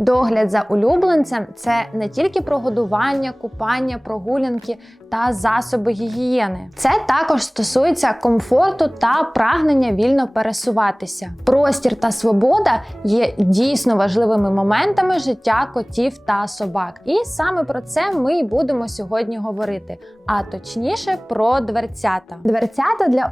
Догляд за улюбленцем це не тільки про годування, купання, прогулянки та засоби гігієни. Це також стосується комфорту та прагнення вільно пересуватися. Простір та свобода є дійсно важливими моментами життя котів та собак. І саме про це ми й будемо сьогодні говорити, а точніше про дверцята. Дверцята для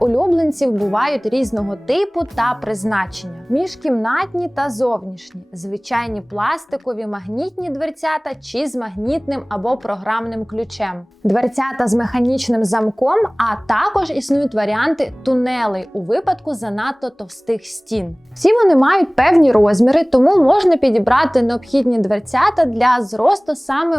улюбленців бувають різного типу та призначення: міжкімнатні та зовнішні, звичайні пластикові магнітні дверцята чи з магнітним або програмним ключем. Дверцята з механічним замком, а також існують варіанти тунелей у випадку занадто товстих стін. Всі вони мають певні розміри, тому можна підібрати необхідні дверцята для зросту саме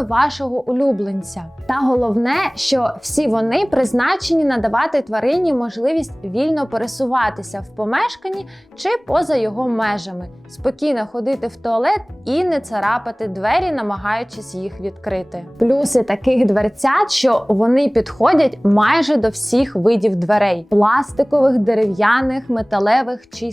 вашого улюбленця. Та головне, що всі вони призначені надавати тварині можливість вільно пересуватися в помешканні чи поза його межами, спокійно ходити в туалет і не царапати двері, намагаючись їх відкрити. Плюси таких дверцят, що вони підходять майже до всіх видів дверей: пластикових, дерев'яних, металевих чи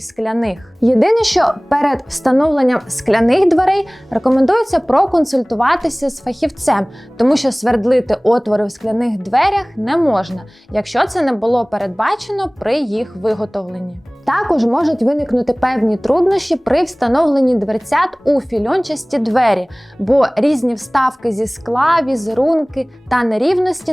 скляних. Єдине, що перед встановленням скляних дверей рекомендується проконсультуватися з фахівцем, тому що свердлити отвори в скляних дверях не можна, якщо це не було передбачено при їх виготовленні. Також можуть виникнути певні труднощі при встановленні дверцят у фільончасті двері, бо різні вставки зі скла, візерунки та нерівності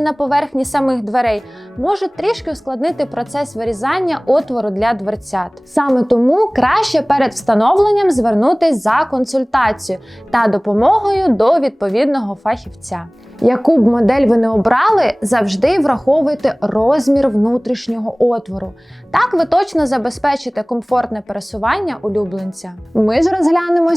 на поверхні самих дверей можуть трішки ускладнити процес вирізання отвору для дверцят. Саме тому краще перед встановленням звернутись за консультацією та допомогою до відповідного фахівця. Яку б модель ви не обрали, завжди враховуйте розмір внутрішнього отвору. Так ви точно забезпечите комфортне пересування улюбленця. Ми ж розглянемо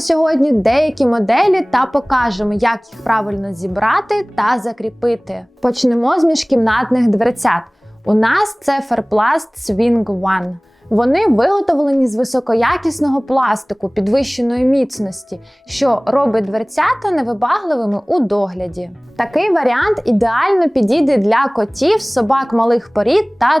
сьогодні деякі моделі та покажемо, як їх правильно зібрати та закріпити. Почнемо з міжкімнатних дверцят. У нас це Fairplast Swing One. Вони виготовлені з високоякісного пластику підвищеної міцності, що робить дверцята невибагливими у догляді. Такий варіант ідеально підійде для котів, собак малих порід та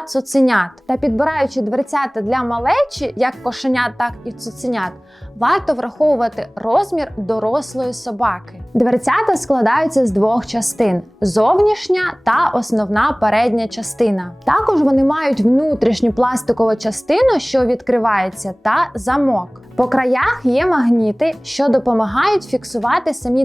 цуценят. Та підбираючи дверцята для малечі, як кошенят, так і цуценят, варто враховувати розмір дорослої собаки. Дверцята складаються з двох частин: зовнішня та основна передня частина. Також вони мають внутрішню пластикову частину, що відкривається, та замок. По краях є магніти, що допомагають фіксувати самі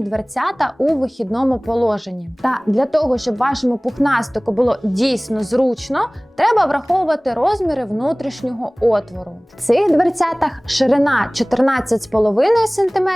дверцята у вихідному положенні. Та для того, щоб вашому пухнастику було дійсно зручно, треба враховувати розміри внутрішнього отвору. В цих дверцятах ширина 14,5 см,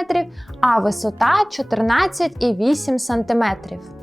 а висота 14,8 см.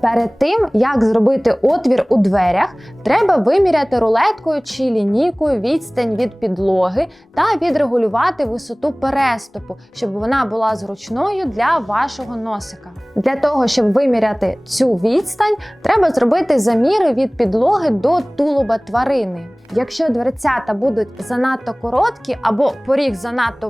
Перед тим, як зробити отвір у дверях, треба виміряти рулеткою чи лінійкою відстань від підлоги та відрегулювати висоту переступу, щоб вона була зручною для вашого носика. Для того, щоб виміряти цю відстань, треба зробити заміри від підлоги до тулуба тварини. Якщо дверцята будуть занадто короткі або поріг занадто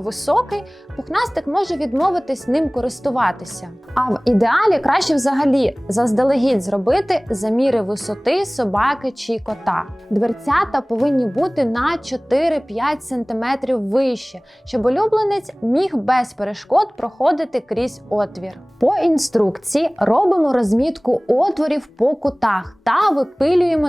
високий, пухнастик може відмовитись ним користуватися. А в ідеалі краще взагалі заздалегідь зробити заміри висоти собаки чи кота. Дверцята повинні бути на 4-5 см вище, щоб улюбленець міг без перешкод проходити крізь отвір. По інструкції робимо розмітку отворів по кутах та випилюємо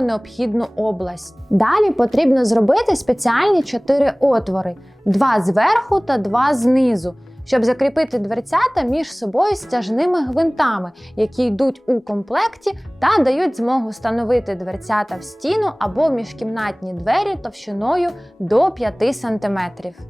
необхідну область. Далі потрібно зробити спеціальні 4 отвори: два зверху та два знизу, щоб закріпити дверцята між собою стяжними гвинтами, які йдуть у комплекті та дають змогу встановити дверцята в стіну або в міжкімнатні двері товщиною до 5 см.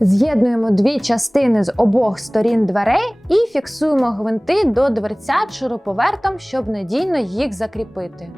З'єднуємо дві частини з обох сторін дверей і фіксуємо гвинти до дверцят шуруповертом, щоб надійно їх закріпити.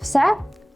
Все.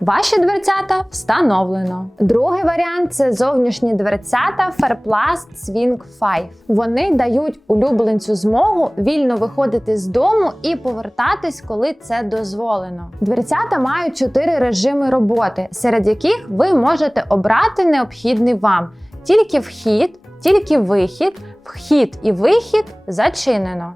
Ваші дверцята встановлено. Другий варіант це зовнішні дверцята Fairplast Swing 5. Вони дають улюбленцю змогу вільно виходити з дому і повертатись, коли це дозволено. Дверцята мають чотири режими роботи, серед яких ви можете обрати необхідний вам: тільки вхід, тільки вихід, вхід і вихід зачинено.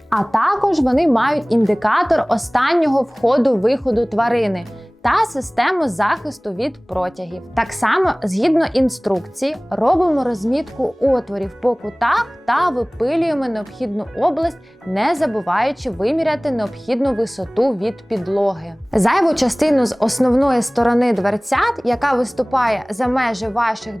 А також вони мають індикатор останнього входу-виходу тварини. Та систему захисту від протягів. Так само, згідно інструкції, робимо розмітку отворів по кутах та випилюємо необхідну область, не забуваючи виміряти необхідну висоту від підлоги. Зайву частину з основної сторони дверцят, яка виступає за межі ваших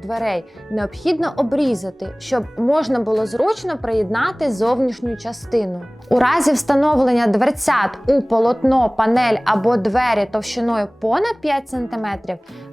дверей, необхідно обрізати, щоб можна було зручно приєднати зовнішню частину. У разі встановлення дверцят у полотно, панель або двері товщиною понад 5 см,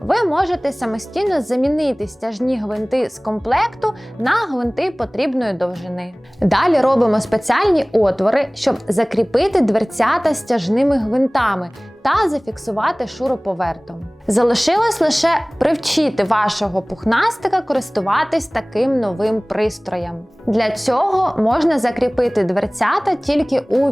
ви можете самостійно замінити стяжні гвинти з комплекту на гвинти потрібної довжини. Далі робимо спеціальні отвори, щоб закріпити дверцята стяжними гвинтами та зафіксувати шуруповертом. Залишилось лише привчити вашого пухнастика користуватись таким новим пристроєм. Для цього можна закріпити дверцята тільки у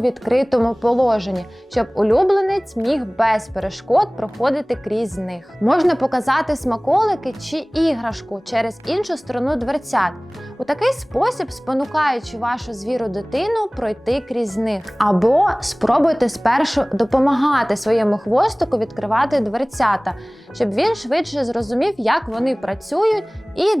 відкритому положенні, щоб улюбленець міг без перешкод проходити крізь них. Можна показати смаколики чи іграшку через іншу сторону дверцят. У такий спосіб спонукаючи вашу звіру дитину пройти крізь них. Або спробуйте спершу допомагати своєму хвостику відкривати дверцята, щоб він швидше зрозумів, як вони працюють, і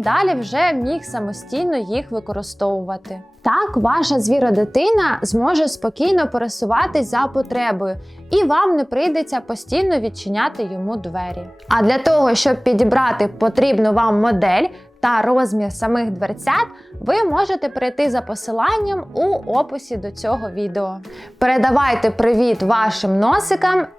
далі вже міг самостійно їх використовувати. Так, ваша звіродитина зможе спокійно пересуватись за потребою, і вам не прийдеться постійно відчиняти йому двері. А для того, щоб підібрати потрібну вам модель та розмір самих дверцят, ви можете перейти за посиланням у описі до цього відео. Передавайте привіт вашим носикам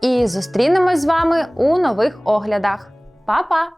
і зустрінемось з вами у нових оглядах. Па-па!